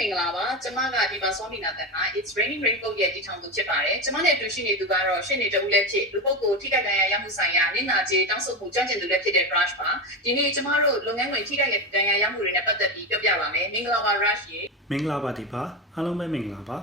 မင်္ဂလာပါကျမကဒီပါစောမီနာတန်က It's Raining Rainbow ရဲ့တည်ထောင်သူဖြစ်ပါတယ်ကျမနဲ့အတူရှိနေသူကတော့ရှင်းနေတူလည်းဖြစ်လူပုဂ္ဂိုလ်ထိခိုက်ဒဏ်ရာရမှုဆိုင်ရာနင့်နာကြီးတောင်းဆိုမှုကြံ့ကျင်သူလည်းဖြစ်တဲ့ Rush ပါဒီနေ့ကျမတို့လုပ်ငန်းခွင်ထိခိုက်ဒဏ်ရာရမှုတွေနဲ့ပတ်သက်ပြီးပြောပြပါမယ်မင်္ဂလာပါ Rush ရေမင်္ဂလာပါဒီပါအားလုံးပဲမင်္ဂလာပါ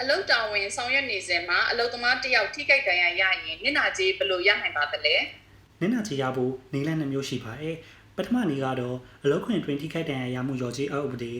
အလုတ်တာဝန်ဆောင်ရွက်နေစဉ်မှာအလုတ်သမားတစ်ယောက်ထိခိုက်ဒဏ်ရာရရင်နင့်နာကြီးဘယ်လိုရနိုင်ပါသလဲနင်းနာချီရဖို့နေလန်းနှမျိုးရှိပါတယ် ပထမနေ့ကတော့အလုတ်ခွင်တွင်ထိခိုက်ဒဏ်ရာရမှုရော်ကြီးအဥပဒေ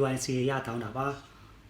WICA ရတောင်းတာပါ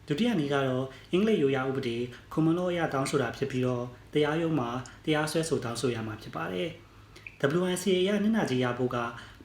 ဒုတိယနေ့ကတော့အင်္ဂလိပ်ရိုးရာဥပဒေကွန်မန်လောရတောင်းဆိုတာဖြစ်ပြီးတော့တရားရုံးမှာတရားစွဲဆိုတောင်းဆိုရမှာဖြစ်ပါတယ် WICA ရနင်းနာချီရဖို့က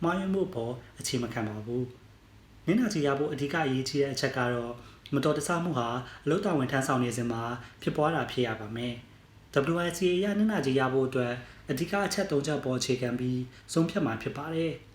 မှားယွင်းမှုပေါ်အခြေမခံပါဘူးနင်းနာချီရဖို့အဓိကအရေးကြီးတဲ့အချက်ကတော့မတော်တဆမှုဟာအလုတ်တော်ဝင်ထမ်းဆောင်နေစဉ်မှာဖြစ်ပွားတာဖြစ်ရပါမယ် WICA ရနင်းနာကြီးရဖို့အတွက်အဓိကအချက်၃ချက်ပေါ်အခြေခံပြီးဆုံးဖြတ်မှာဖြစ်ပါတယ်။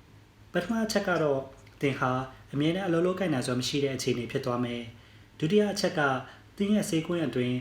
ပထမအချက်ကတော့တင်ဟာအမြဲတမ်းအလုံးလုံးကိုင်နိုင်စွမ်းမရှိတဲ့အခြေအနေဖြစ်သွားမယ်။ဒုတိယအချက်ကတင်းရဲ့စေကွင်းအတွင်း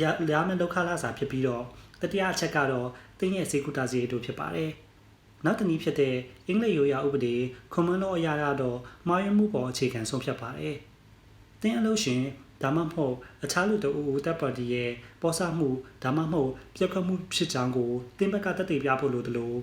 ရရမယ့်ဒုက္ခလာစာဖြစ်ပြီးတော့တတိယအချက်ကတော့တင်းရဲ့စေကုတာစီအတူဖြစ်ပါတယ်။နောက်တစ်နည်းဖြစ်တဲ့အင်္ဂလိပ်ရိုးရာဥပဒေကွန်မန်လောအရာကတော့မှားယွင်းမှုပေါ်အခြေခံဆုံးဖြတ်ပါတယ်။တင်းအလို့ရှင်ဒါမှမဟုတ်အခြားလူတအူအူတပ်ပါတီရဲ့ပေါ်ဆမှုဒါမှမဟုတ်ပြက်ခွက်မှုဖြစ်ကြောင်းကိုတင်းဘက်ကတက်တည်ပြဖို့လိုတယ်လို့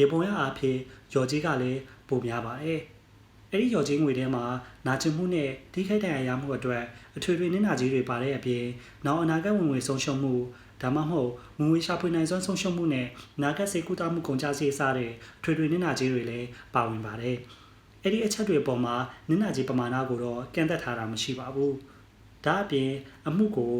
ရေပုံရအားဖြင့်ရော်ကြီးကလည်းပုံများပါတယ်။အဲ့ဒီရော်ကြီးငွေထဲမှာနာကျင်မှုနဲ့ထိခိုက်ဒဏ်ရာရမှုအတွက်အထွေထွေနစ်နာကြီးတွေပါတဲ့အပြင်နောက်အနာဂတ်ဝင်ငွေဆုံးရှုံးမှုဒါမှမဟုတ်ဝင်ငွေရှာဖွေနိုင်စွမ်းဆုံးရှုံးမှုနဲ့နာဂတ်စေကူတာမှုကုန်ကျစရိတ်စတဲ့အထွေထွေနစ်နာကြီးတွေလည်းပါဝင်ပါတယ်။အဲ့ဒီအချက်တွေပေါ်မှာနစ်နာကြီးပမာဏကိုတော့ကန့်သက်ထားတာမရှိပါဘူး။ဒါအပြင်အမှုကို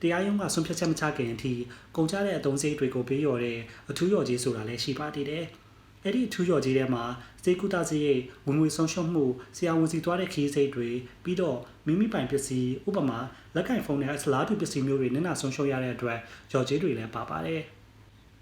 တရားရုံးကဆုံးဖြတ်ချက်မချခင်အထိကုန်ကျတဲ့အသုံးစရိတ်တွေကိုပေးရော်တဲ့အထူးရော်ကြီးဆိုတာလည်းရှိပါသေးတယ်။ အဲ့ဒီအထူးရော်ကြီးထဲမှာစေကုသစရိတ်ဝင်ငွေဆုံးရှုံးမှုဆရာဝန်စီသွားတဲ့ခရီးစိတ်တွေပြီးတော့မိမိပိုင်ပစ္စည်းဥပမာလက်ကင်ဖုန်းနဲ့ဆလားတူပစ္စည်းမျိုးတွေနည်းနာဆုံးရှုံးရတဲ့အတွက်ရော်ကြီးတွေလည်းပါပါတယ်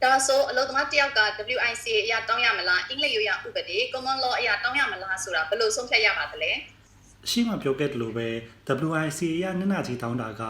ဒါဆိုအလုတ်သမားတစ်ယောက်က WICA အရာတောင်းရမလားအင်္ဂလိပ်ရိုးရာဥပဒေ Common Law အရာတောင်းရမလားဆိုတာဘယ်လိုဆုံးဖြတ်ရပါသလဲ။ရှိမှပြောခဲ့တယ်လို့ပဲ WIC ရနင်းနာကြီးတောင်းတာက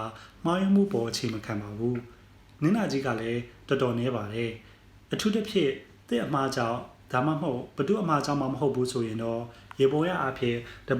မှားယွင်းမှုပေါ်အခြေမခံပါဘူး။နင်းနာကြီးကလည်းတော်တော်နည်းပါတယ်။အထူးသဖြင့်တဲ့အမှားကြောင့် ဒါမှမဟုတ်ဘသူအမှားကြောင့်မှမဟုတ်ဘူးဆိုရင်တော့ရေပေါ်ရအဖြစ်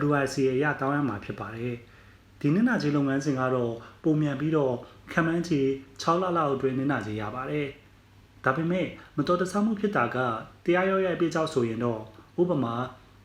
WIC ရတောင်းရမှာဖြစ်ပါတယ်။ဒီနင်းနာကြီးလုပ်ငန်းစဉ်ကတော့ပုံမြန်ပြီးတော့ခံမှန်းချီ6လလောက်အတွင်းနင်းနာကြီးရပါတယ်။ဒါပေမဲ့မတော်တဆမှုဖြစ်တာကတရားရောရဲ့အပြစ်ကြောင့်ဆိုရင်တော့ဥပမာ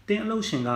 တင်းအလုပ်ရှင်က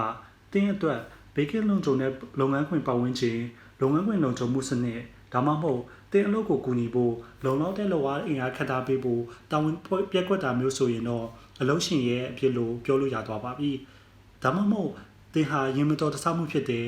တင်းအတွက်ဘေကင်းလုံခြုံတဲ့လုပ်ငန်းခွင်ပတ်ဝန်းကျင်လုပ်ငန်းခွင်လုံခြုံမှုစနစ်ဒါမှမဟုတ်တင်းအလုပ်ကိုကူညီဖို့လုံလောက်တဲ့လောအားအင်အားခက်ထားပေးဖို့တာဝန်ပြက်ကွက်တာမျိုးဆိုရင်တော့ အလုပ်ရှင်ရဲ့အဖြစ်လို့ပြောလို့ရသွားပါပြီဒါမှမဟုတ်တင်းဟာရင်မတော်တဆမှုဖြစ်တယ်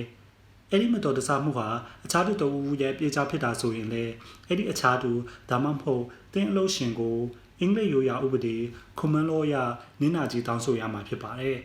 အဲ့ဒီမတော်တဆမှုဟာအခြားသူတဦးရဲ့ပြေချဖြစ်တာဆိုရင်လေအဲ့ဒီအခြားသူဒါမှမဟုတ်တင်းအလုပ်ရှင်ကိုအင်္ဂလိပ်ရိုးရာဥပဒေကွန်မန်လောရနင်းနာကြီးတောင်းဆိုရမှာဖြစ်ပါတယ်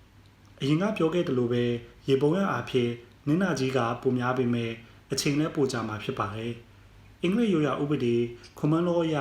။အရင်ကပြောခဲ့သလိုပဲရေပုံရအားဖြင့်နင်းနာကြီးကပုံများပေမဲ့အချိန်နဲ့ပိုကြမှာဖြစ်ပါတယ်။အင်္ဂလိပ်ရိုးရာဥပဒေကွန်မန်လောရ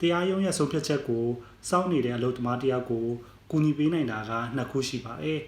တရားရုံးရဲ့ဆုံးဖြတ်ချက်ကို စောင့်နေတဲ့အလုပ်သမားတယောက်ကိုကူညီပေးနိုင်တာကနှစ်ခုရှိပါတယ်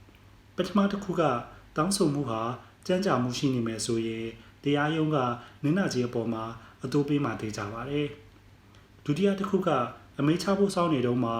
။ပထမတစ်ခုကတောင်းဆိုမှုဟာကြမ်းကြာမှုရှိနေမယ်ဆိုရင်တရားရုံးကနင်းနာကြီးအပေါ်မှာအတိုးပေးမှတေးကြပါတယ်။ဒုတိယတစ်ခုကအမိန့်ချဖို့စောင့်နေတော့မှ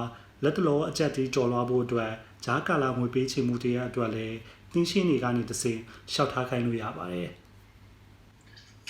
လက်တလောအကြက်တီကြော်လွားဖို့အတွက်ဂျားကာလာငွေပေးချေမှုတရားအတွက်လည်းတင်းရှင်းတွေကနေတစ်စင်ရှောက်ထားခိုင်းလို့ရပါတယ်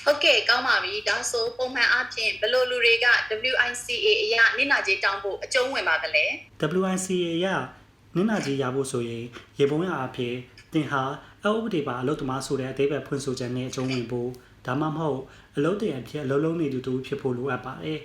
ဟုတ်ကဲ့ကောင်းပါပြီဒါဆိုပုံမှန်အားဖြင့်ဘယ်လိုလူတွေက WICA အရာနင့်နာကြီးတောင်းဖို့အကျုံးဝင်ပါသလဲ WICA ရနင်းနာကြီးရဖို့ဆိုရင်ရေပုံရအဖြစ်တင်ဟာအဥပဒေပါအလုပ်သမားဆိုတဲ့အသေးပဲဖွင့်ဆိုချက်နဲ့အကျုံးဝင်ဖို့ဒါမှမဟုတ်အလုပ်တရံဖြစ်အလုပ်လုံးနေသူတူဖြစ်ဖို့လိုအပ်ပါတယ်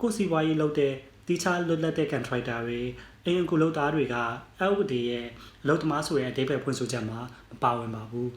ကိုယ်စီဝါရေးလုပ်တဲ့တီချာလွတ်လပ်တဲ့ contractor တွေအင်ကူလုပ်သားတွေကအဥပဒေရဲ့အလုပ်သမားဆိုတဲ့အသေးပဲဖွင့်ဆိုချက်မှာမပါဝင်ပါဘူး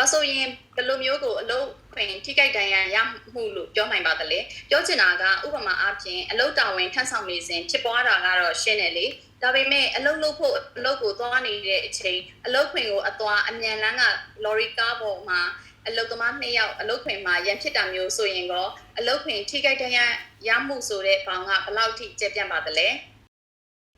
ဒါဆိုရင်ဘယ်လိုမျိုးကိုအလုပ်ခွင်ထိခိုက်ဒဏ်ရာရမှုလို့ပြောနိုင်ပါသလဲပြောချင်တာကဥပမာအားဖြင့်အလုပ်တာဝန်ထမ်းဆောင်နေစဉ်ဖြစ်ပွားတာကတော့ရှင်းတယ်လေဒါပေမဲ့အလုပ်လုပ်ဖို့အလုပ်ကိုသွားနေတဲ့အချိန်အလုပ်ခွင်ကိုအသွားအမြန်လန်းကလော်ရီကားပေါ်မှာအလုပ်သမားနှစ်ယောက်အလုပ်ခွင်မှာရန်ဖြစ်တာမျိုးဆိုရင်တော့အလုပ်ခွင်ထိခိုက်ဒဏ်ရာရမှုဆိုတဲ့ဘောင်ကဘယ်လောက်ထိကျပြန့်ပါသလဲ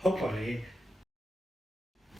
ဟုတ်ပါလေ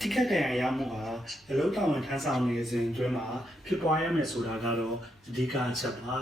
တိကက်တန်ရရမှုဟာအလုပ်တာဝန်ထမ်းဆောင်နေစဉ်အတွင်းမှာဖြစ်ပွားရမယ်ဆိုတာကတော့အဓိကအချက်ပါ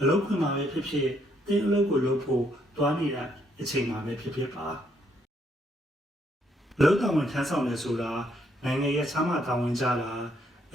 အလုပ်ခွင်မှာပဲဖြစ်ဖြစ်တင်းအလုပ်ကိုလုပ်ဖို့တွားနေတဲ့အချိန်မှာပဲဖြစ်ဖြစ်ပါအလုပ်တာဝန်ထမ်းဆောင်နေဆိုတာနိုင်ငံရဲ့ချမ်းသာတာဝန်ကြတာ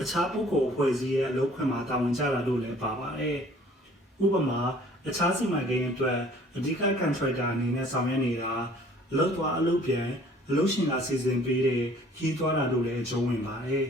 အခြားပုဂ္ဂိုလ်အဖွဲ့အစည်းရဲ့အလုပ်ခွင်မှာတာဝန်ကျတာလို့လည်းပါပါတယ်။ဥပမာအခြားစီမံကိန်းအတွက်အဓိက contractor အနေနဲ့ဆောင်ရွက်နေတာအလုပ်သွားအလုပ်ပြန် အလုပ်ရှင်ကစီစဉ်ပေးတဲ့ခီးသွားတာတို့လည်းအကျုံးဝင်ပါတယ်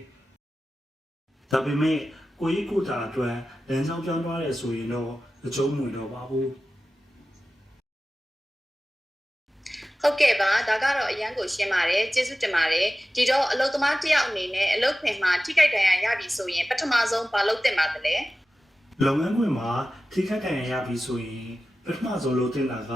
။ဒါပေမဲ့ကိုကြီးကိုတာအတွက်လမ်းကြောင်းပြောင်းသွားတယ်ဆိုရင်တော့အကျုံးမဝင်တော့ပါဘူး။ဟုတ်ကဲ့ပါဒါကတော့အရန်ကိုရှင်းပါတယ်ကျေးဇူးတင်ပါတယ်ဒီတော့အလုသမားတစ်ယောက်အနေနဲ့အလုခွင်မှာထိခိုက်ဒဏ်ရာရပြီဆိုရင်ပထမဆုံးဘာလုပ်တင်ပါသလဲလုပ်ငန်းခွင်မှာထိခိုက်ဒဏ်ရာရပြီဆိုရင်ပထမဆုံးလုပ်တင်တာက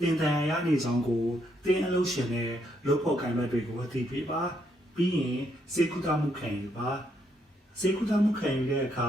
တင်ဒဏ်ရာရနေကြောင်းကို တင်းအလုပ်ရှင်နဲ့လုပ်ဖို့ကံဘက်တွေကိုအသိပေးပါပြီးရင်စေကုသမှုခံယူပါစေကုသမှုခံယူတဲ့အခါ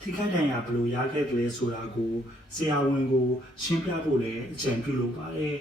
ထိခိုက်ဒဏ်ရာဘယ်လိုရခဲ့တယ်လဲဆိုတာကိုဆရာဝန်ကိုရှင်းပြဖို့လည်းအကြံပြုလိုပါတယ်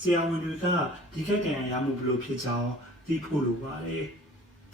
ဆရာဝန်တွေကထိခိုက်ဒဏ်ရာရမှုဘယ်လိုဖြစ်ကြောင်းသိဖို့လိုပါတယ်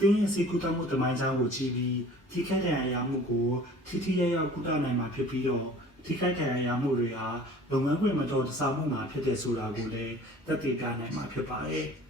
တင်းရဲ့စေကုသမှုတမိုင်းချောင်းကိုကြည့်ပြီးထိခိုက်ဒဏ်ရာရမှုကိုထိထိရောက်ရောက်ကုသနိုင်မှာဖြစ်ပြီးတော့ ထိခိုက်ဒဏ်ရာရမှုတွေဟာလုပ်ငန်းခွင်မတော်တဆမှုမှာဖြစ်တဲ့ဆိုတာကိုလည်းသက်သေပြနိုင်မှာဖြစ်ပါတယ်။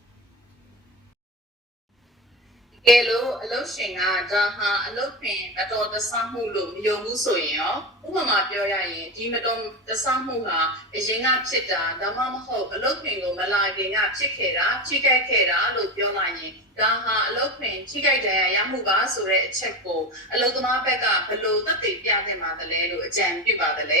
ကဲလို့အလုရှင်ကဒါဟာအလုခွင်မတော်တဆမှုလို့မယုံဘူးဆိုရင်ရောဥပမာပြောရရင်ဒီမတော်တဆမှုဟာအရင်ကဖြစ်တာဒါမှမဟုတ်အလုခွင်ကိုမလာခင်ကဖြစ်ခဲ့တာထိခိုက်ခဲ့တာလို့ပြောလိုက်ရင်ဒါဟာအလုခွင်ထိခိုက်ဒဏ်ရာရမှုပါဆိုတဲ့အချက်ကိုအလုသမားဘက်ကဘယ်လိုသက်သေပြသင့်ပါသလဲလို့အကြံပြုပါသလဲ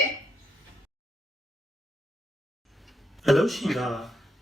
အလုပ်ရှင်က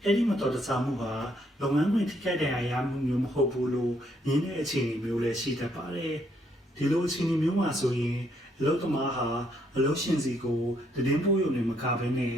အဲ့ဒီမတော်တဆမှုဟာလုပ်ငန်းခွင်ထိခိုက်ဒဏ်ရာရမှုမျိုးမဟုတ်ဘူးလို့ရင်းတဲ့အခြေအနေမျိုးလည်းရှိတတ်ပါတယ်။ဒီလိုအခြေအနေမျိုးမှာဆိုရင်အလုပ်သမားဟာအလုပ်ရှင်စီကိုတည်င်းပို့ရုံနဲ့မကဘဲနဲ့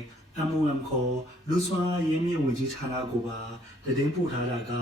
MOM ခေါ်လူစွမ်းရင်းမြစ်ဝင်ကြီးဌာနကိုပါတည်င်းပို့ထားတာက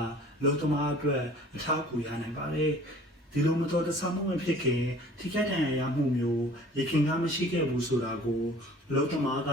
လုပ်သမားအတွက်အထောက်အကူရနိုင်ပါတယ်။ဒီလိုမတော်တဆမှုမဖြစ်ခင်ထိခိုက်ဒဏ်ရာရမှုမျိုးရခင်ကမရှိခဲ့ဘူးဆိုတာကိုအလုပ်သမားက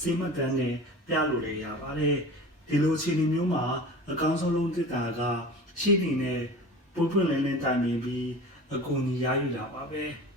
စိတ်မတန်းနဲ့ပြလို့လည်းရပါတယ်။ ဒီလိုအခြေအနေမျိုးမှာအကောင်းဆုံးလုံးတစ်တာကရှိနေတဲ့ပုတ်ပွင့်လင်းလင်းတိုင်ပင်ပြီးအကူအညီရယူတာပါပဲ။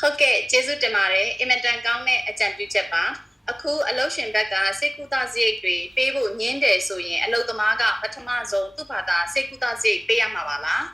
ဟုတ်ကဲ့ကျေးဇူးတင်ပါတယ်အင်မတန်ကောင်းတဲ့အကြံပြုချက်ပါအခုအလုရှင်ဘက်ကစိတ်ကူတာစရိတ်တွေပေးဖို့ညင်းတယ်ဆိုရင်အလုသမားကပထမဆုံးသူ့ဘာသာစိတ်ကူတာစရိတ်ပေးရမှာပါလား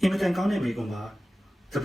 အင်မတန်ကောင်းတဲ့မိကုံပါ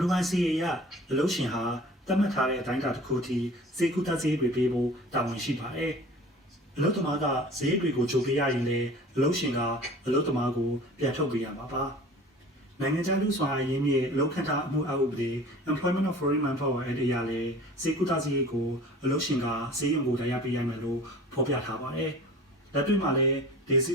WICA ရအလုပ်ရှင်ဟာသ တ်မှတ်ထားတဲ့အတိုင်းအတာတစ်ခုထိစေကူတာဈေးတွေပေးဖို့တာဝန်ရှိပါတယ်။အလုပ်သမားကဈေးတွေကိုချုပ်ပေးရရင်လည်းအလုပ်ရှင်ကအလုပ်သမားကိုပြန်ထုတ်ပေးရမှာပါ။နိုင်ငံခြားလူ့စွမ်းအားရင်းမြစ်အလုပ်ခန့်ထားအမှုအဥပဒေ Employment of Foreign Manpower Act အရလည်းစေကူတာဈေးကိုအလုပ်ရှင်ကဈေးရုံကိုတရားပေးရမယ်လို့ဖော်ပြထားပါတယ်။လက်တွေ့မှာလည်း ဒီစီ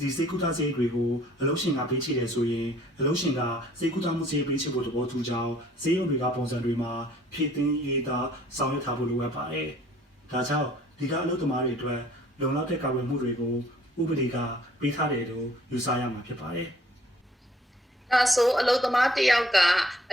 ဒီစေကူတာစေးတွေကိုအလုပ်ရှင်ကပေးချတယ်ဆိုရင်အလုပ်ရှင်ကစေကူတာမှုစေးပေးချဖို့သဘောတူကြောင်းစေးရုံတွေကပုံစံတွေမှာဖြည့်တင်းရေးသားဆောင်ရွက်ထားဖို့လိုအပ်ပါတယ်။ဒါကြောင့်ဒီကအလုပ်သမားတွေအတွက်လုံလောက်တဲ့ကာကွယ်မှုတွေကိုဥပဒေကပေးထားတယ်လို့ယူဆရမှာဖြစ်ပါတယ်။ဒါဆိုအလုသမားတစ်ယောက်က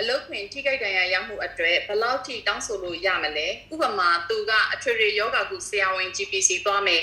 အလုခွင်ထိခိုက်ဒဏ်ရာရမှုအတွက်ဘယ်လောက်ထိတောင်းဆိုလို့ရမလဲဥပမာသူကအထွေထွေယောဂကုဆရာဝန် GPC သွားမယ်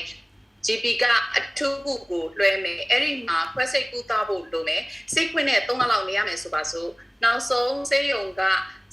GP ကအထူးကုကိုလွှဲမယ်အဲ့ဒီမှာခွဲစိတ်ကုသဖို့လိုမယ်စိတ်ခွင့်နဲ့3လလောက်နေရမယ်ဆိုပါစို့နောက်ဆုံးဆေးရုံက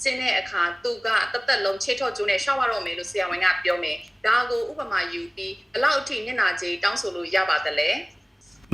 စင်းတဲ့အခါသူကတသက်လုံးချေထော့ကျိုးနဲ့ရှောက်ရတော့မယ်လို့ဆရာဝန်ကပြောမယ်ဒါကိုဥပမာယူပြီးဘယ်လောက်အထိမျက်နှာကြေးတောင်းဆိုလို့ရပါသလဲ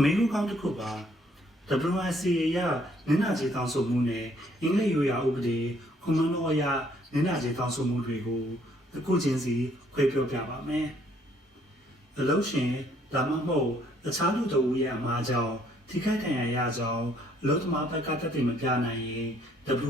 မေးခွန်းကောင်းတစ်ခုပါ WICA ရနင်းနာခြေတောင်းဆိုမှုနဲ့အင်္ဂလိပ်ရိုးရာဥပဒေကွန်မန်လောအရနင်းနာခြေတောင်းဆိုမှုတွေကိုတစ်ခုချင်းစီခွဲပြောပြပါမယ်။ အလို့ရှင်ဒါမှမဟုတ်အခြားလူတို့ရဲ့အမှားကြောင့်ထိခိုက်ဒဏ်ရာရကြောင်းအလို့သမားဘက်ကတတ်သိမပြနိုင်ရင်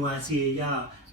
WICA ရ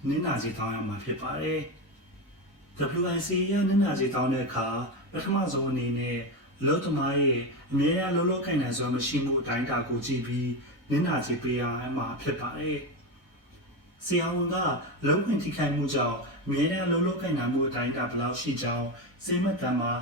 နင်းနာခြေတောင်းရမှာဖြစ်ပါတယ်။ WIC ရနင်းနာခြေတောင်းတဲ့အခါပထမဆုံးအနေနဲ့အလုပ်သမားရဲ့အမြဲတမ်းလုံးလုံးကိုင်နိုင်စွမ်းမရှိမှုအတိုင်းအတာကိုကြည့်ပြီးနင်းနာခြေပေးရမှာဖြစ်ပါတယ်။ဆီယဝန်ကအလုံးခွင့်ထိခိုက်မှုကြောင့်အမြဲတမ်းလုံးလုံးကိုင်နိုင်မှုအတိုင်းအတာဘယ်လောက်ရှိကြောင်းစေမတ်တမ်းမှာ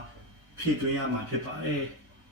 ဖြည့်သွင်းရမှာဖြစ်ပါတယ်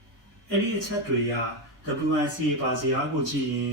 ။အဲ့ဒီအချက်တွေရ WIC ပါစရာကိုကြည့်ရင်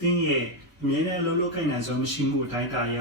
တင်းရဲ့အမြဲတမ်းလုံးလုံးကိုင်နိုင်စွမ်းမရှိမှုအတိုင်းအတာရ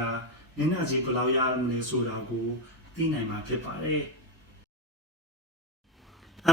နင်းနာခြေဘယ်လောက်ရမလဲဆိုတာကိုသိနိုင်မှာဖြစ်ပါတယ်။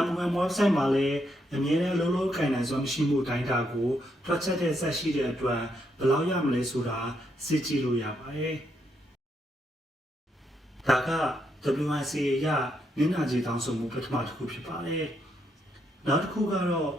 MOM website မှာလည်းအမြဲတမ်းလုံးလုံးခိုင်နိုင်စွမ်းမရှိမှုအတိုင်းအတာကိုတွက်ချက်တဲ့ဆက်ရှိတဲ့အတွက်ဘယ်လောက်ရမလဲဆိုတာစစ်ကြည့်လို့ရပါတယ်။ဒါက WICA ရ နင်းနာကြီးတောင်းဆိုမှုပထမတစ်ခုဖြစ်ပါတယ်။နောက်တစ်ခုကတော့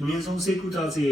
အမြင့်ဆုံးစေကူတာစီ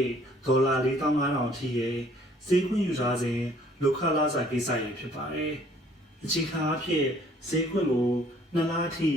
ဒေါ်လာ4500ထိရဲ့စေခွင့်ယူထားစဉ်လုခလာစာကိစ္စရဖြစ်ပါတယ်။အခြေခံအဖြစ်စေခွင့်ကိုနှစ်လအထိ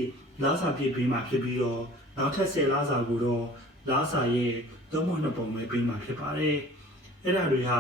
လာစာပြည့်ပေးမှာဖြစ်ပြီးတော့နောက်ထပ်10လစာကိုတော့လာစာရဲ့သုံးပုံနှစ်ပုံပဲပေးမှာဖြစ်ပါတယ်။အဲ့ဒါတွေဟာ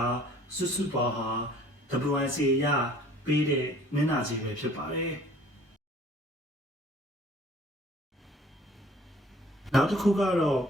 စုစုပေါင်းဟာ WIC ရပေးတဲ့နင်းနာကြီးပဲဖြစ်ပါတယ်။ နောက်တစ်ခုကတော့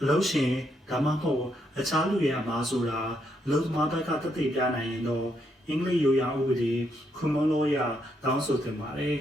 အလုပ်ရှင်ဒါမှမဟုတ်အခြားလူရဲ့အမားဆိုတာအလုပ်သမားဘက်ကတသက်ပြနိုင်ရင်တော့အင်္ဂလိပ်ရိုးရာဥပဒေခွန်မလို့ရတောင်းဆိုတင်ပါတယ်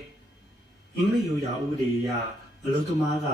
။အင်္ဂလိပ်ရိုးရာဥပဒေအရအလုပ်သမားက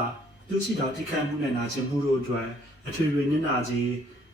သူရှိတော်တိခတ်မှုနဲ့နာကျင်မှုတို့အတွက်အထွေထွေနစ်နာကြီး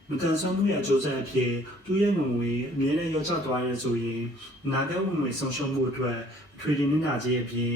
မကန်ဆန်းမှုရဲ့အကျိုးဆက်အဖြစ်သူရဲ့ငွေငွေအမြဲတမ်းရောကျသွားရဲဆိုရင်နာဂတ်ဝင်ငွေဆုံးရှုံးမှုအတွက်အထွေထွေနစ်နာကြီးအပြင်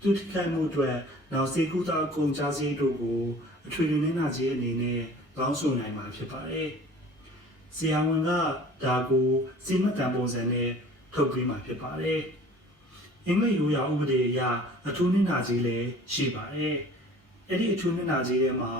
သူတိခတ်မှုအတွက် နောက်စေကူတာကုန်ကြစည်တို့ကိုအထွေထွေနစ်နာကြီးအနေနဲ့တောင်းဆိုနိုင်မှာဖြစ်ပါတယ်။ဆရာဝန်ကဒါကိုစီမံတန်ပုံစံနဲ့ထုတ်ပေးမှာဖြစ်ပါတယ်။အင်္ဂလိပ်ရိုးရာဥပဒေအရအထူးနစ်နာကြီးလည်းရှိပါတယ်။အဲ့ဒီအထူးနစ်နာကြီးထဲမှာ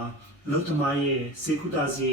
အလုသမားရဲ့စေကုသစီ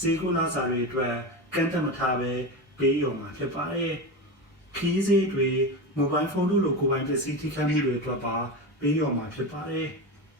စေကုနာစာတွေအတွက်ကန့်သက်မထားပဲပေးရုံမှာဖြစ်ပါတယ်။ခီးစေးတွေမိုဘိုင်းဖုန်းတို့လိုကိုယ်ပိုင်ပစ္စည်းထိခိုက်မှုတွေအတွက်ပါ ပေးရုံမှာဖြစ်ပါတယ်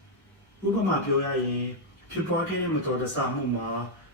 ။ဥပမာပြောရရင်ဖြစ်ပွားခဲ့တဲ့မတော်တဆမှုမှာ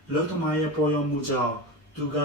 အလုသမားရဲ့ပေါ်ရောက်မှုကြောင့်သူက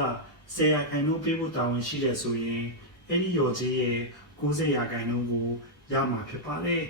ဆယ်ရာခိုင်နှုန်းပေးဖို့တာဝန်ရှိတယ်ဆိုရင်အဲ့ဒီရော်ကြီးရဲ့90ရာခိုင်နှုန်းကိုရမှာဖြစ်ပါတယ်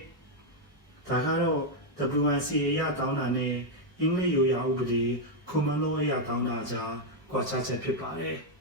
။ဒါကတော့ WNCA ရတောင်းတာနဲ့အင်္ဂလိပ်ရိုးရာဥပဒေခွန်မလောရတောင်းတာကြားကွာခြားချက်ဖြစ်ပါတယ်။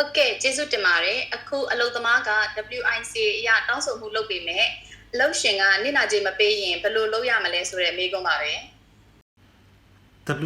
ဟုတ်ကဲ့ကျေးဇူးတင်ပါတယ်အခုအလုပ်သမားက WIC အရတောင်းဆိုမှုလုပ်ပေမဲ့အလုပ်ရှင်ကနစ်နာကြေးမပေးရင်ဘယ်လိုလုပ်ရမလဲဆိုတဲ့မေးခွန်းပါပဲ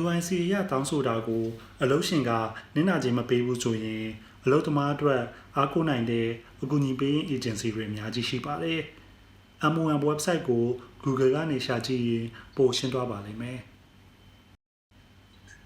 WIC ရတောင်းဆိုတာကိုအလုပ်ရှင်ကနင့်နာခြင်းမပေးဘူးဆိုရင်အလုပ်သမားအတွက်အားကိုးနိုင်တဲ့အကူအညီပေးရေး agency တွေအများကြီးရှိပါတယ်။ MON website ကို Google ကနေရှာကြည့်ရင်ပိုရှင်းသွားပါလိမ့်မယ်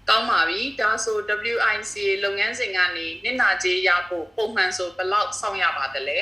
ကောင်းပါပြီဒါဆို WIC လုပ်ငန်းစဉ်ကနေနစ်နာကြေးရဖို့ပုံမှန်ဆိုဘယ်လောက်စောင့်ရပါသလဲ။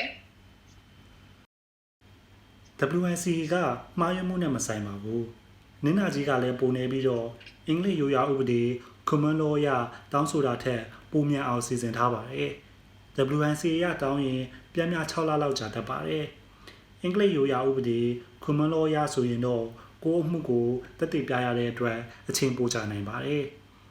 WIC ကမှားယွင်းမှုနဲ့မဆိုင်ပါဘူး။နင့်နာကြီးကလည်းပုံနေပြီးတော့အင်္ဂလိပ်ရိုးရာဥပဒေ common law ရတောင်းဆိုတာထက်ပိုမြန်အောင်စီစဉ်ထားပါတယ်။ WIC ရတောင်းရင်ပြန်မြ6လလောက်ကြာတတ်ပါတယ်။အင်္ဂလိပ်ရိုးရာဥပဒေ common law ရဆိုရင်တော့ကိုယ့်အမှုကိုတက်တည်ပြရတဲ့အတွက်အချိန်ပိုကြာနိုင်ပါတယ်။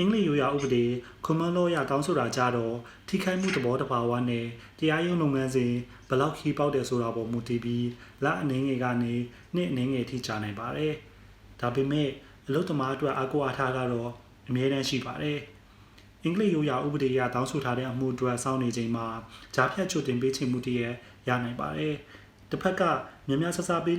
အင်္ဂလိပ်ရိုးရာဥပဒေ common law ရတောင်းဆိုတာကြတော့ထိခိုက်မှုသဘောတဘာဝနဲ့တရားရုံးလုပ်ငန်းစဉ်ဘယ်လောက်ခီးပေါက်တယ်ဆိုတာပေါ်မူတည်ပြီးလက်အနေငယ်ကနေနှစ်အနေငယ်ထိကြာနိုင်ပါတယ်။ဒါပေမဲ့အလုပ်သမားအတွက်အကူအထားကတော့အမြဲတမ်းရှိပါတယ်။အင်္ဂလိပ်ရိုးရာဥပဒေအရတောင်းဆိုထားတဲ့အမှုအတွက်စောင့်နေချိန်မှာဂျားဖြတ်ချွတ်တင်ပေးခြင်းမှုတည်းရရနိုင်ပါတယ်။တစ်ဖက်ကမြများဆဆပေး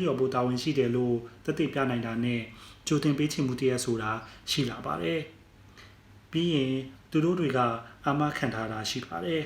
လျော်ဖို့တာဝန်ရှိတယ်လို့တသိပြနိုင်တာနဲ့ကြိုတင်ပေးခြင်းမှုတည်းရဆိုတာရှိလာပါတယ်။ ပြီးရင်သူတို့တွေကအာမခံထားတာရှိပါတယ်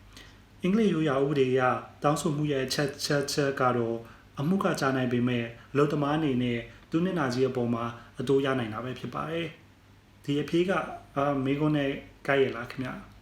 ။အင်္ဂလိပ်ရိုးရာဥပဒေအရတောင်းဆိုမှုရဲ့ချက်ချက်ချက်ကတော့အမှုကကြားနိုင်ပေမဲ့အလုပ်သမားအနေနဲ့သူမျက်နှာကြီးအပေါ်မှာအတိုးရနိုင်တာပဲဖြစ်ပါတယ်။ဒီအဖြေကအာမေကွန်းနဲ့ကိုက်ရလားခင်ဗျာ။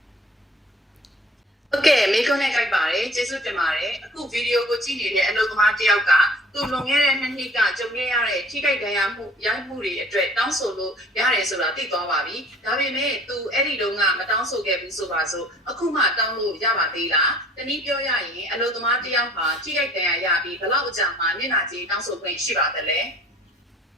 ဟုတ်ကဲ့မေးခွန်းနဲ့ကြိုက်ပါတယ်ကျေးဇူးတင်ပါတယ်အခုဗီဒီယိုကိုကြည့်နေတဲ့အလုပ်သမားတစ်ယောက်က သူလွန်ခဲ့တဲ့နှစ်နှစ်ကကြုံခဲ့ရတဲ့ထိခိုက်ဒဏ်ရာမှုရိုက်မှုတွေအတွက်တောင်းဆိုလို့ရတယ်ဆိုတာသိသွားပါပြီဒါပေမဲ့သူအဲ့ဒီတုန်းကမတောင်းဆိုခဲ့ဘူးဆိုပါစို့အခုမှတောင်းလို့ရပါသေးလားတနည်းပြောရရင်အလုပ်သမားတစ်ယောက်ဟာထိခိုက်ဒဏ်ရာရပြီးဘယ်လောက်အကြာမှမျက်နှာကြီးတောင်းဆိုခွင့်ရှိပါသလဲ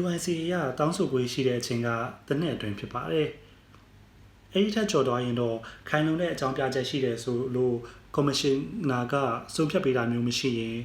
WIC ရတောင်းဆိုခွင့်ရှိတဲ့အချိန်ကတစ်နှစ်အတွင်းဖြစ်ပါတယ်။အဲဒီထက်ကျော်သွားရင်တော့ခိုင်လုံတဲ့အကြောင်းပြချက်ရှိတယ်ဆိုလို့ ကော်မရှင်နာကဆုံးဖြတ်ပေးတာမျိုးမရှိရင်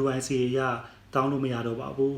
WIC ရတောင်းလို့မရတော့ပါဘူး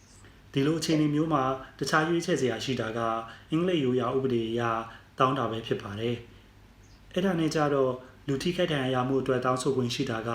။ဒီလိုအခြေအနေမျိုးမှာတခြားရွေးချယ်စရာရှိတာကအင်္ဂလိပ်ရိုးရာဥပဒေအရတောင်းတာပဲဖြစ်ပါတယ်။အဲ့ဒါနဲ့ကြတော့လူထိခိုက်ဒဏ်ရာရမှုအတွက်တောင်းဆိုခွင့်ရှိတာက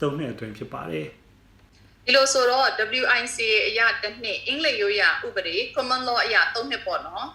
၃နှစ်အတွင်းဖြစ်ပါတယ်။ဒီလိုဆိုတော့ WIC အရာတစ်နှစ်အင်္ဂလိပ်ရိုးရာဥပဒေ common law အရာ၃နှစ်ပေါ့နော်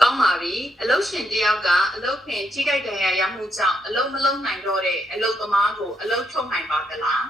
ကောင်းပါပြီအလုတ်ရှင်တယောက်ကအလုတ်ခင်ကြီးကြိုက်ဒဏ်ရာရမှုကြောင့်အလုတ်မလုံးနိုင်တော့တဲ့အလုတ်သမားကိုအလုတ်ထုတ်နိုင်ပါသလား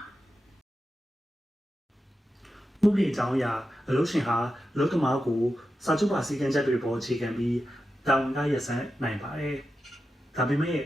မှုပြေအကြောင်းအရာအလုပ်ရှင်ဟာအလုပ်သမားကိုစာချုပ်ပါစည်းကမ်းချက်တွေပေါ်အခြေခံပြီးတာဝန်ကရစမ်းနိုင်ပါတယ်။ဒါပေမဲ့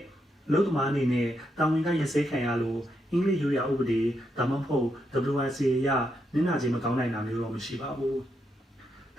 အလုပ်သမားအနေနဲ့တာဝန်ကရစဲခံရလို့အင်္ဂလိပ်ရိုးရာဥပဒေဒါမှမဟုတ် WICA ရနင့်နာချင်းမကောင်းနိုင်တာမျိုးတော့မရှိပါဘူး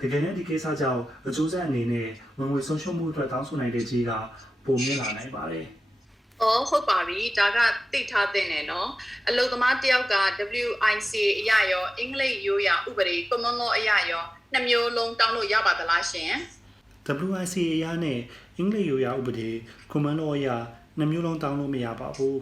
တကယ်နဲ့ဒီကိစ္စကြောင့်အကျိုးဆက်အနေနဲ့ဝင်ငွေဆုံးရှုံးမှုအတွက်တောင်းဆိုနိုင်တဲ့ကြီးကပုံမြင်လာနိုင်ပါတယ်။အော်ဟုတ်ပါပြီ။ဒါကသိထားတဲ့နဲ့နော်။အလုသမားတစ်ယောက်က WIC အရာရောအင်္ဂလိပ်ရိုးရာဥပဒေ common law အရာရောနှစ်မျိုးလုံးတောင်းလို့ရပါသလားရှင် WICA အရနဲ့အင်္ဂလိပ်ရိုးရာဥပဒေ common law အရနှစ်မျိုးလုံးတောင်းလို့မရပါဘူး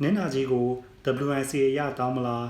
နင့်နာကြီးကို WICA အရတောင်းမလား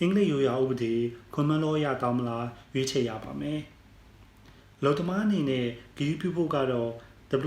အင်္ဂလိပ်ရိုးရာဥပဒေ common law အရတောင်းမလားရွေးချယ်ရပါမယ်လောသမားအနေနဲ့ဂရုပြုဖို့ကတော့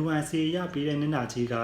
WICA ရပေးတဲ့နင့်နာကြီးက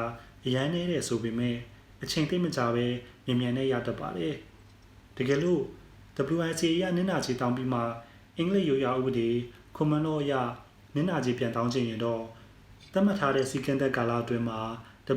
အရန်နေတဲ့ဆိုပေမဲ့အချိန်သိမကြပဲမြန်မြန်နဲ့ရတတ်ပါတယ်တကယ်လို့ WICA ရနင့်နာကြီးတောင်းပြီးမှအင်္ဂလိပ်ရိုးရာဥပဒေ common law အရနင့်နာကြီးပြန်တောင်းချင်ရင်တော့သတ်မှတ်ထားတဲ့စီကံတက်ကာလအတွင်းမှာ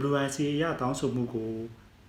WIC ရတောင်းဆိုမှုကို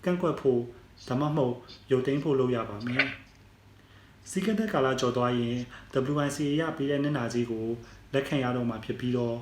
ကန့်ကွက်ဖို့ဒါမှမဟုတ်ရုပ်သိမ်းဖို့လုပ်ရပါမယ်။ စီကံတက်ကာလကျော်သွားရင် WIC ရပေးတဲ့နင့်နာကြီးကိုလက်ခံရတော့မှာဖြစ်ပြီးတော့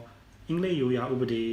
အင်္ဂလိပ်ရိုးရာဥပဒေ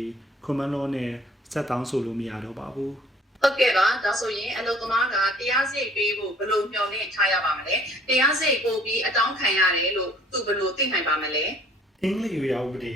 common law နဲ့ဆက်တောင်းဆိုလို့မရတော့ပါဘူး။။ဟုတ်ကဲ့ပါ။ဒါဆိုရင်အလုသမားကတရားစိတ်ပေးဖို့ဘယ်လိုမျှော်လင့်ထားရပါမလဲ။တရားစိတ်ပို့ပြီးအတောင်းခံရတယ်လို့သူဘယ်လိုသိနိုင်ပါမလဲ။အင်္ဂလိပ်ရိုးရာဥပဒေ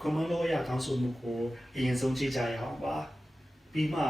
common law ရတောင်းဆိုမှုကိုအရင်ဆုံးကြည့်ကြရအောင်ပါပြီးမှ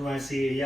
WIC ရ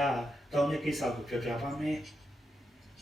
တောင်းတဲ့ကိစ္စကိုပြောပြပါမယ်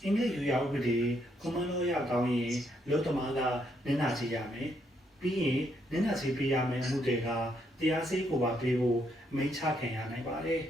အင်္ဂလိပ်ရိုးရာဥပဒေ common law ရတောင်းရင်လို့တမားကနင်းနာချရမယ်ပြီးရင်နင်းနာချပေးရမယ်အမှုတွေကတရားစေးကိုပါပေးဖို့အမိန့်ချခံရနိုင်ပါတယ်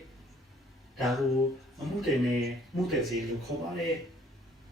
ဒါကိုအမှုတွေနဲ့မှုတွေစီလို့ခေါ်ပါတယ်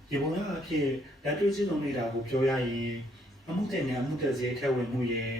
ဒီပုံရအဖြစ်လက်တွေ့စစ်လုံးနေတာကိုပြောရရင်အမှုတဲ့နဲ့အမှုတဲ့ဈေးထက်ဝင်မှုရဲ့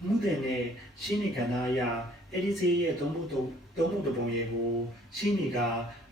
အမှုတဲ့နဲ့ရှင်းနေကဏ္ဍအရာအဲ့ဒီဈေးရဲ့သုံးဖို့သုံးသုံးဖို့တပုံရဲ့ကိုရှင်းနေက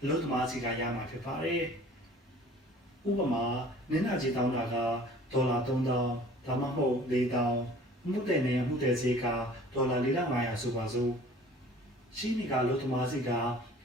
အလို့သမားစီကရမှာဖြစ်ပါတယ်။ ဥပမာနင်းနာကြီးတောင်းတာကဒေါ်လာ3000ဒါမှမဟုတ်4000အမှုတဲ့နဲ့အမှုတဲ့ဈေးကဒေါ်လာ4500ဆိုပါစို့ရှင်းနေကအလို့သမားစီက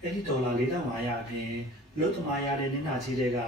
အဲ့ဒီဒေါ်လာ4500အပြင်လို့သမားရတဲ့နင်းနာကြီးတွေက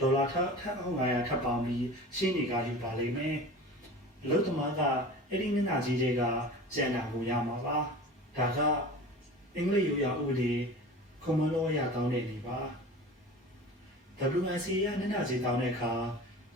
ဒေါ်လာထပ်ထပ်900ထပ်ပေါင်းပြီးရှင်းနေကယူပါလိမ့်မယ်။အလုတ်သမားကအဲ့ဒီမျက်နှာကြီးတွေကကျန်တာကိုရမှာပါဒါကအင်္ဂလိပ်ရိုးရာဥပဒေ common law ရတောင်းတဲ့နေပါ WIC ရမျက်နှာကြီးတောင်းတဲ့အခါ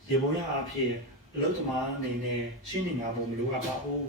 ရေပေါ်ရအဖြစ်အလုတ်သမားအနေနဲ့ရှင်းနေမှာဖို့မလိုအပ်ပါဘူး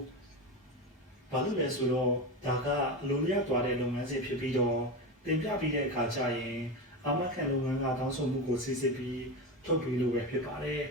ဘာလို့လဲဆိုတော့ဒါကအလိုလျောက်သွားတဲ့လုပ်ငန်းစဉ်ဖြစ်ပြီးတော့တင်ပြပြီးတဲ့အခါကျရင်အာမခံလုပ်ငန်းကတောင်းဆိုမှုကိုစစ်စစ်ပြီးထုတ်ပြီးလို့ပဲဖြစ်ပါတယ်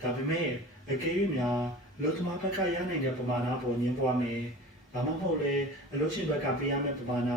ဒါပေမဲ့အကယ်၍များလူသမားဘက်ကရနိုင်တဲ့ပမာဏပေါ်ညင်းပွားမယ်။ဒါမှမဟုတ်လေအလုပ်ရှင်ဘက်ကပေးရမယ့်ပမာဏ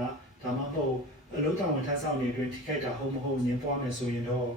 ဒါမှမဟုတ် အလုပ်တော်ဝန်ထမ်းဆောင်နေအတွင်းထိခိုက်တာဟုတ်မဟုတ်ညင်းပွားမယ်ဆိုရင်တော့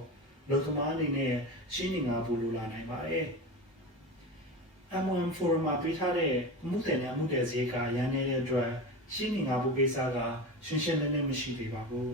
လူသမားအနေနဲ့ရှင်းနေငါဘူးလိုလာနိုင်ပါတယ်။ M1 forum မှာပေးထားတဲ့အမှုတဲ့နဲ့အမှုတဲ့ဈေးကရန်နေတဲ့အတွက်ရှင်းနေငါဘူးကိစ္စကရှင်းရှင်းလင်းလင်းမရှိသေးပါဘူး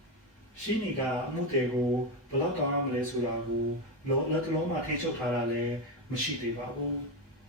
။ရှင်းနေကအမှုတဲ့ကိုဘယ်လောက်တောင်းရမလဲဆိုတာကိုလောလက်တလုံးမှာထိချုပ်ထားတာလည်းမရှိသေးပါဘူး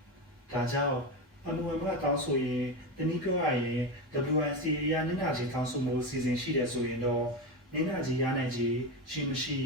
။ဒါကြောင့် အမှုဝင်ကတောင်းဆိုရင်တနည်းပြောရရင် WIC ရနင်းနာကြီးတောင်းဆိုမှုအစီအစဉ်ရှိတယ်ဆိုရင်တော့နင်းနာကြီးရနိုင်ကြီးရှိမရှိ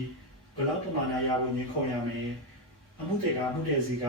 ဘယ်လောက်ပမာဏရဖို့ညှင်းခုံရမယ်။အမှုတွေကအမှုတွေစီက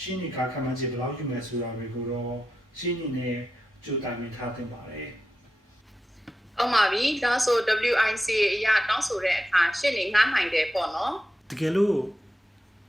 ရှင်းနေကခံမှန်းချက်ဘယ်လောက်ယူမယ်ဆိုတာတွေကိုတော့ရှင်းနေနဲ့ကြိုတိုင်မြင်ထားသင့်ပါတယ်။အောင်ပါပြီဒါဆို WIC အရာတောင်းဆိုတဲ့အခါရှင်းနေငှားနိုင်တယ်ပေါ့နော်တကယ်လို့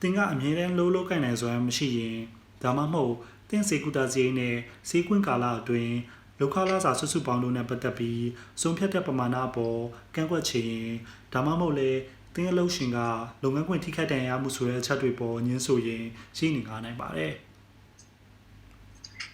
တင်ကအမြဲတမ်းလှုပ်လှုပ်ကိုင်နိုင်စွမ်းမရှိရင်ဒါမှမဟုတ် တင်စေကူတာစည်းနဲ့စေးကွင်းကာလအတွင်းလောက်ခလာစာဆွစုပေါင်းလို့နဲ့ပတ်သက်ပြီးစုံဖြတ်တဲ့ပမာဏအပေါ်ကန့်ကွက်ချင်ရင်ဒါမှမဟုတ်လေတင်အလုပ်ရှင်ကလုပ်ငန်းခွင်ထိခိုက်ဒဏ်ရာရမှုဆိုတဲ့အချက်တွေပေါ်ညင်းဆိုရင်ရှိနေကားနိုင်ပါတယ်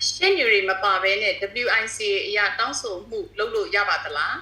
ရှင်းနေရီမပါဘဲနဲ့ WIC အရာတောင်းဆိုမှုလုပ်လို့ရပါသလား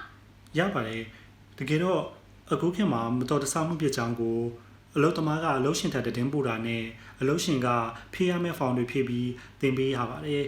ရပါတယ်တကယ်တော့အခုခေတ်မှာမတော်တဆမှုပြကြောင်းကိုအလုတ်သမားကအလုတ်ရှင်ထက်တည်င်းပို့တာနဲ့ အလုတ်ရှင်ကဖြည့်ရမယ့်ဖောင်တွေဖြည့်ပြီးတင်ပေးရပါတယ်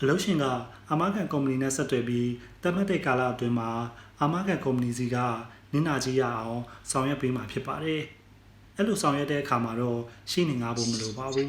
အလုတ်ရှင်ကအမကန်ကုမ္ပဏီနဲ့ဆက်သွယ်ပြီးတတ်မှတ်တဲ့ကာလအတွင်းမှာအမကန်ကုမ္ပဏီစီကနင်းနာကြီးရအောင်ဆောင်ရွက်ပေးမှာဖြစ်ပါတယ်အဲ့လိုဆောင်ရွက်တဲ့အခါမှာတော့ရှင်းနေငါဖို့မလိုပါဘူး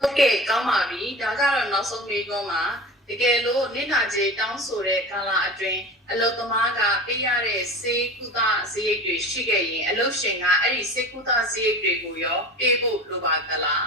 ဟုတ်ကဲ့ကောင်းပါပြီဒါကတော့နောက်ဆုံးမေးခွန်းပါ တကယ်လို့နိနာကြီးတောင်းဆိုတဲ့ကာလအတွင်းအလုသမားကပေးရတဲ့စေကုသစရိတ်တွေရှိခဲ့ရင်အလုရှင်ကအဲ့ဒီစေကုသစရိတ်တွေကိုရောပေးဖို့လိုပါသလား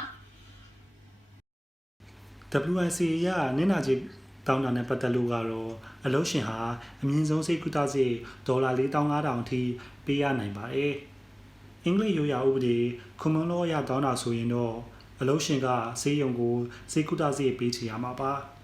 WIC ရနင်းနာကြီးတောင်းတာနဲ့ပတ်သက်လို့ကတော့အလုပ်ရှင်ဟာအမြင့်ဆုံးစိတ်ကူးတာစေဒေါ်လာ4500အထိပေးရနိုင်ပါတယ်။အင်္ဂလိပ်ရိုးရာဥပဒေကွန်မွန်လောရတောင်းတာဆိုရင်တော့အလုပ်ရှင်ကစေယုံကိုစိတ်ကူးတာစေပေးချင်ရမှာပါ။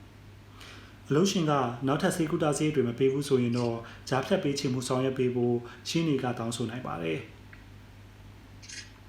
အလို့ရှင်ကနောက်ထပ်စေကူတာဆေးတွေမပေးဘူးဆိုရင်တော့ဂျာဖြတ်ပေးချင်မှုဆောင်ရွက်ပေးဖို့ရှင်းနေကတောင်းဆိုနိုင်ပါတယ်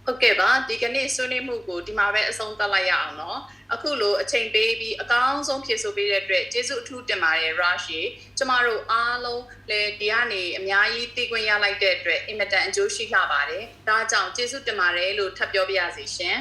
ဟုတ်ကဲ့ပါဒီကနေ့ဆွေးနွေးမှုကိုဒီမှာပဲအဆုံးသတ်လိုက်ရအောင်နော်အခုလိုအချိန်ပေးပြီးအကောင်းဆုံးဖြည့်ဆို့ပေးတဲ့အတွက်ကျေးဇူးအထူးတင်ပါတယ်ရရှိကျမတို့အားလုံးလည်းဒီကနေအများကြီးသိခွင့်ရလိုက်တဲ့အတွက်အင်မတန်အကျိုးရှိလာပါတယ်ဒါကြောင့်ကျေးဇူးတင်ပါတယ်လို့ထပ်ပြောပြရစီရှင်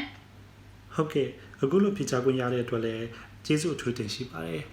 ဟုတ်ကဲ့အခုလိုဖြည့်ချခွင့်ရတဲ့အတွက်လည်းကျေးဇူးအထူးတင်ရှိပါတယ်